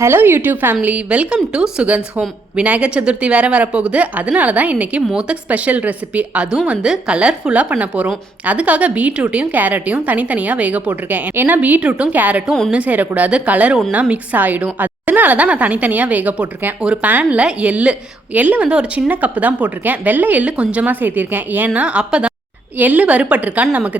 Hello YouTube family welcome to Sugan's home Vinayagar Chaturthi வேற வரப்போகுது. அதனால தான் இன்னைக்கு மோதக் ஸ்பெஷல் ரெசிபி அதுவும் வந்து கலர்ஃபுல்லாக பண்ண போகிறோம் அதுக்காக பீட்ரூட்டையும் கேரட்டையும் தனித்தனியாக வேக போட்டிருக்கேன். ஏன்னா பீட்ரூட்டும் கேரட்டும் ஒன்றும் சேரக்கூடாது. கலர் ஒன்றா மிக்ஸ் ஆகிடும் அதனால தான் நான் தனித்தனியாக வேக போட்டிருக்கேன். ஒரு பேனில் எள்ளு. எள்ளு வந்து ஒரு சின்ன கப்பு தான் போட்டிருக்கேன். வெள்ளை எள்ளு கொஞ்சமாக சேர்த்திருக்கேன். ஏன்னா அப்போ தான் எள்ளு வறுபட்டிருக்கான்னு நமக்கு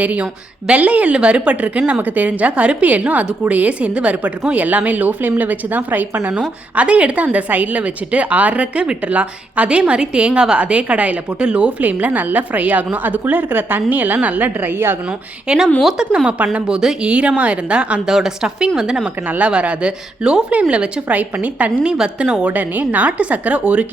தெரியும். வெள்ளை எள்ளு வறுபட்டிருக்குன்னு நமக்கு தெரிஞ்சால் கருப்பு எள்ளும் அது கூடயே சேர்ந்து வறுபட்டிருக்கும். எல்லாமே லோ ஃப்ளேமில் வச்சு தான் ஃப்ரை பண்ணணும். அதை எடுத்து அந்த சைடில் வச்சுட்டு ஆறக்கு விட்டுறலாம். அதே மாதிரி தேங்காவை அதே கடாயில் போட்டு லோ ஃப்ளேமில் நல்லா ஃப்ரை ஆகணும். அதுக்குள்ளே இருக்கிற தண்ணி எல்லாம் நல்லா ட்ரை ஆகணும். ஏன்னா மோத்துக்கு நம்ம பண்ணும்போது ஈரமாக இருந்தால் அதோட ஸ்டஃபிங் வந்து நமக்கு நல்லா வராது. லோ ஃப்ளேமில் வச்சு ஃப்ரை பண்ணி தண்ணி வத்துன உடனே நாட்டு சர்க்கரை ஒரு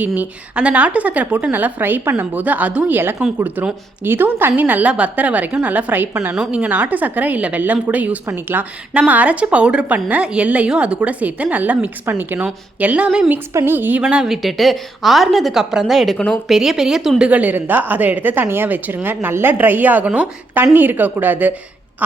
கிண்ணி. அந்த நாட்டு சர்க்கரை போட்டு நல்லா ஃப்ரை பண்ணும்போது அதுவும் இலக்கம் கொடுத்துரும். இதுவும் தண்ணி நல்லா வத்துற வரைக்கும் நல்லா ஃப்ரை பண்ணணும். நீங்கள் நாட்டு சர்க்கரை இல்லை வெல்லம் கூட யூஸ் பண்ணிக்கலாம். நம்ம அரைச்சி பவுடர் பண்ண எல்லையும் அது கூட சேர்த்து நல்லா மிக்ஸ் பண்ணிக்கணும். எல்லாமே மிக்ஸ் பண்ணி ஈவனாக விட்டுட்டு ஆறுனதுக்கு அப்புறம் தான் எடுக்கணும். பெரிய பெரிய துண்டுகள் இருந்தால் அதை எடுத்து தனியாக வச்சுருங்க. நல்லா ட்ரை ஆகணும். தண்ணி இருக்கக்கூடாது.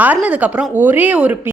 ஆறுனதுக்கப்புறம் ஒரே ஒரு பி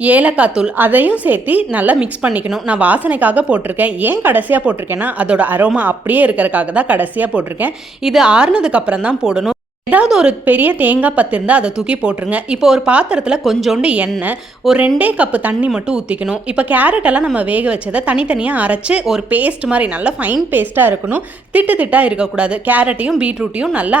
ஏலக்காய் தூள் அதையும் சேர்த்து நல்லா மிக்ஸ் பண்ணிக்கணும். நான் வாசனைக்காக போட்டிருக்கேன். ஏன் கடைசியாக போட்டிருக்கேன்னா அதோட அரோமா அப்படியே இருக்கிறதுக்காக தான் கடைசியாக போட்டிருக்கேன். இது ஆறுனதுக்கப்புறம் தான் போடணும். ஏதாவது ஒரு பெரிய தேங்காய் பத்து இருந்தால் அதை தூக்கி போட்டுருங்க. இப்போ ஒரு பாத்திரத்தில் கொஞ்சோண்டு எண்ணெய் ஒரு ரெண்டே கப்பு தண்ணி மட்டும் ஊற்றிக்கணும் இப்போ கேரட்டெல்லாம் நம்ம வேக வச்சதை தனித்தனியாக அரைச்சி ஒரு பேஸ்ட் மாதிரி நல்லா ஃபைன் பேஸ்ட்டாக இருக்கணும். திட்டு திட்டாக இருக்கக்கூடாது. கேரட்டையும் பீட்ரூட்டையும் நல்லா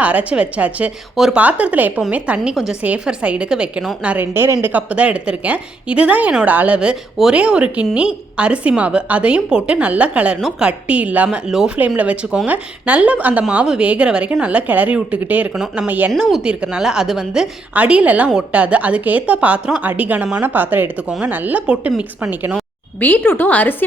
அரைச்சி வச்சாச்சு. ஒரு பாத்திரத்தில் எப்போவுமே தண்ணி கொஞ்சம் சேஃபர் சைடுக்கு வைக்கணும். நான் ரெண்டே ரெண்டு கப்பு தான் எடுத்திருக்கேன். இதுதான் என்னோடய அளவு. ஒரே ஒரு கிண்ணி அரிசி மாவு அதையும் போட்டு நல்லா கிளறணும். கட்டி இல்லாமல் லோ ஃப்ளேமில் வச்சுக்கோங்க. நல்லா அந்த மாவு வேகிற வரைக்கும் நல்லா கிளறி விட்டுக்கிட்டே இருக்கணும். நம்ம எண்ணெய் ஊற்றிருக்கனால அது வந்து அடியிலெல்லாம் ஒட்டாது. அதுக்கேற்ற பாத்திரம் அடிகனமான பாத்திரம் எடுத்துக்கோங்க. நல்லா போட்டு மிக்ஸ் பண்ணிக்கணும். பீட்ரூட்டும் அரிசி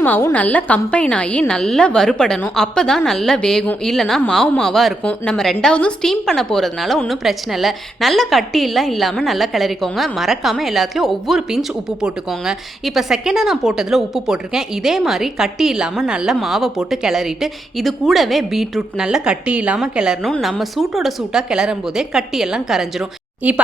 மாவும் நல்லா கம்பைன் ஆகி நல்லா வறுபடணும். அப்போ தான் நல்லா வேகும். இல்லைனா மாவு மாவாக இருக்கும். நம்ம ரெண்டாவதும் ஸ்டீம் பண்ண போகிறதுனால ஒன்றும் பிரச்சனை இல்லை. நல்ல கட்டியெல்லாம் இல்லாமல் நல்லா கிளறிக்கோங்க. மறக்காமல் எல்லாத்துலேயும் ஒவ்வொரு பிஞ்ச் உப்பு போட்டுக்கோங்க. இப்போ செகண்டாக நான் போட்டதில் உப்பு போட்டிருக்கேன். இதே மாதிரி கட்டி இல்லாமல் நல்லா மாவை போட்டு கிளறிட்டு இது கூடவே பீட்ரூட் நல்லா கட்டி இல்லாமல் கிளறணும். நம்ம சூட்டோட சூட்டாக கிளறும் போதே கட்டியெல்லாம் கரைஞ்சிரும். இப்போ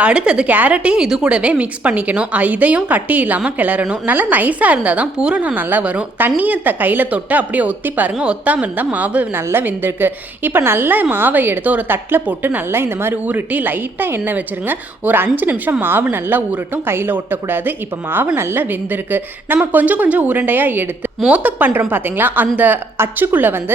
அடுத்தது கேரட்டையும் இது கூடவே மிக்ஸ் பண்ணிக்கணும். இதையும் கட்டி இல்லாமல் கிளறணும். நல்லா நைஸாக இருந்தால் தான் பூரணம் நல்லா வரும். தண்ணியை த கையில் தொட்டு அப்படியே ஒத்தி பாருங்கள் ஒத்தாமல் இருந்தால் மாவு நல்லா வெந்திருக்கு. இப்போ நல்லா மாவை எடுத்து ஒரு தட்டில் போட்டு நல்லா இந்த மாதிரி ஊருட்டி லைட்டாக எண்ணெய் வச்சுருங்க. ஒரு அஞ்சு நிமிஷம் மாவு நல்லா ஊறட்டும். கையில் ஒட்டக்கூடாது. இப்போ மாவு நல்லா வெந்திருக்கு. நம்ம கொஞ்சம் கொஞ்சம் உருண்டையாக எடுத்து மோத்தக் பண்ணுறோம் பார்த்தீங்களா அந்த அச்சுக்குள்ளே வந்து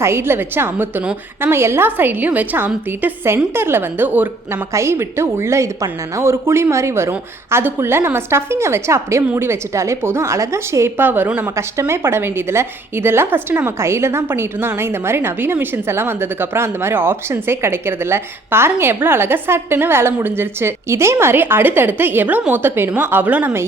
சைடில் வச்சு அமுத்தணும். நம்ம எல்லா சைட்லேயும் வச்சு அமுத்திட்டு சென்டரில் வந்து ஒரு நம்ம கை விட்டு உள்ளே இது பண்ணனா ஒரு குழி மாதிரி வரும். அதுக்குள்ளே நம்ம ஸ்டஃபிங்கை வச்சு அப்படியே மூடி வச்சுட்டாலே போதும். அழகாக ஷேப்பாக வரும். நம்ம கஷ்டமே பட வேண்டியதில்லை. இதெல்லாம் ஃபஸ்ட்டு நம்ம கையில் தான் பண்ணிகிட்டு இருந்தோம். ஆனால் இந்த மாதிரி நவீன மிஷின்ஸ் எல்லாம் வந்ததுக்கப்புறம் அந்த மாதிரி ஆப்ஷன்ஸே கிடைக்கிறதில்ல. பாருங்க எவ்வளோ அழகாக சட்டுன்னு வேலை முடிஞ்சிருச்சு. இதே மாதிரி அடுத்தடுத்து எவ்வளோ மோத்தக் வேணுமோ அவ்வளோ நம்ம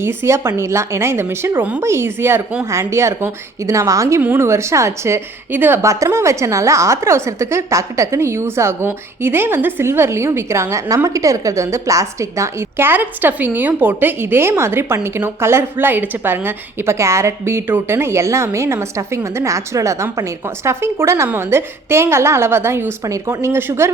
ஈஸியாக பண்ணிடலாம். ஏன்னா இந்த மிஷின் ரொம்ப ஈஸியாக இருக்கும் ஹேண்டியாக இருக்கும். இது நான் வாங்கி மூணு வருஷம் ஆச்சு. இது பத்திரமா வச்சனால ஆத்திர அவசரத்துக்கு டக்கு டக்குன்னு யூஸ் ஆகும். இதே வந்து சில்வர்லேயும் விற்கிறாங்க நம்மக்கிட்ட இருக்கிறது வந்து பிளாஸ்டிக் தான். கேரட் ஸ்டஃபிங்கையும் போட்டு இதே மாதிரி பண்ணிக்கணும். கலர்ஃபுல்லாக இடிச்சு பாருங்கள் இப்போ கேரட் பீட்ரூட்டுன்னு எல்லாமே நம்ம ஸ்டஃபிங் வந்து நேச்சுரலாக தான் பண்ணியிருக்கோம். ஸ்டஃபிங் கூட நம்ம வந்து தேங்காய்லாம் அளவாக தான் யூஸ் பண்ணியிருக்கோம். நீங்கள் சுகர்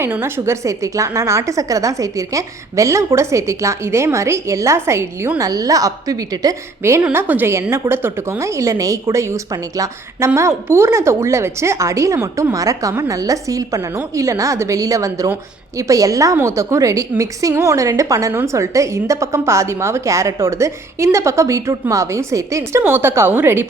வேணும்னா சுகர் சேர்த்திக்கலாம். நான் நாட்டு சக்கரை தான் சேர்த்திருக்கேன். வெல்லம் கூட சேர்த்திக்கலாம். இதே மாதிரி எல்லா சைட்லேயும் நல்லா அப்பி விட்டுட்டு வேணும்னா கொஞ்சம் எண்ணெய் கூட தொட்டுக்கோங்க. இல்லை நெய் கூட யூஸ் பண்ணிக்கலாம். நம்ம பூர்ணத்தை உள்ளே வச்சு அடியில் மட்டும் மறக்காமல் நல்லா சீல் பண்ணணும். இல்லைனா அது வெளியில் வந்துடும் இப்போ எல்லா மூத்தக்கும் ரெடி மிக்சிங்கும் ஒன்று ரெண்டு பண்ணணும்னு சொல்லிட்டு இந்த பக்கம் பாதி மாவு கேரட்டோடது இந்த பக்கம் பீட்ரூட் மாவையும் சேர்த்து நெக்ஸ்ட் மோத்தக்காவும் ரெடி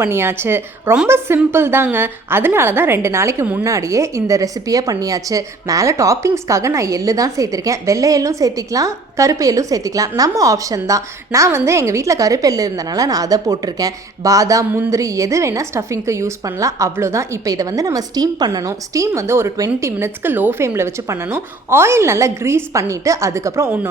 பண்ணியாச்சு. ரொம்ப சிம்பிள் தாங்க. அதனால தான் ரெண்டு நாளைக்கு முன்னாடியே இந்த ரெசிபியை பண்ணியாச்சு. மேலே டாப்பிங்ஸ்க்காக நான் எள்ளு தான் சேர்த்துருக்கேன். வெள்ளை எள்ளும் சேர்த்திக்கலாம் கருப்பு எள்ளும் சேர்த்திக்கலாம். நம்ம ஆப்ஷன் தான். நான் வந்து எங்கள் வீட்டில் கருப்பு எள்ளு இருந்தனால நான் அதை போட்டிருக்கேன். பாதாம் முந்திரி எது வேணால் ஸ்டஃபிங்க்கு யூஸ் பண்ணலாம். அவ்வளோதான் இப்போ இதை வந்து நம்ம ஸ்டீம் பண்ணணும். ஸ்டீம் வந்து ஒரு டுவெண்ட்டி மினிட்ஸ்க்கு லோ ஃப்ளேமில் வச்சு பண்ணணும். ஆயில் நல்லா க்ரீஸ் பண்ணிவிட்டு அதுக்கப்புறம் ஒன்று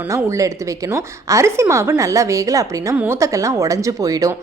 ஒன்றா உள்ளே எடுத்து வைக்கணும். அரிசி மாவு நல்லா வேகலை அப்படின்னா மூத்தக்கெல்லாம் உடஞ்சி போயிடும்.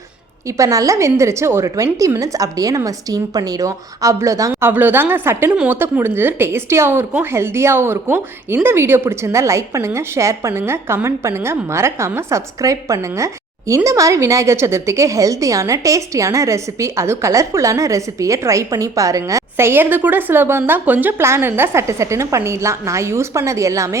இப்போ நல்லா வெந்துருச்சு ஒரு டுவெண்ட்டி மினிட்ஸ் அப்படியே நம்ம ஸ்டீம் பண்ணிவிடும் அவ்வளோதாங்க அவ்வளோதாங்க. சட்டுன்னு மூத்தக்கு முடிஞ்சது டேஸ்டியாகவும் இருக்கும் ஹெல்த்தியாகவும் இருக்கும். இந்த வீடியோ பிடிச்சிருந்தா லைக் பண்ணுங்கள் ஷேர் பண்ணுங்கள் கமெண்ட் பண்ணுங்கள் மறக்காமல் சப்ஸ்கிரைப் பண்ணுங்கள் இந்த மாதிரி விநாயகர் சதுர்த்திக்கு ஹெல்த்தியான டேஸ்டியான ரெசிபி அதுவும் கலர்ஃபுல்லான ரெசிபியை ட்ரை பண்ணி பாருங்கள் செய்யறது கூட சுலபம் தான். கொஞ்சம் பிளான் இருந்தால் சட்டு சட்டுன்னு பண்ணிடலாம். நான் யூஸ் பண்ணது எல்லாமே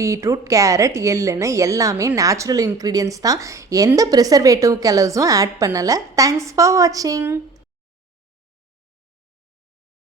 பீட்ரூட் கேரட் எள்ளுன்னு எல்லாமே நேச்சுரல் இன்க்ரீடியன்ஸ் தான். எந்த ப்ரிசர்வேட்டிவ் கலர்ஸும் ஆட் பண்ணலை. தேங்க்ஸ் ஃபார் வாட்சிங்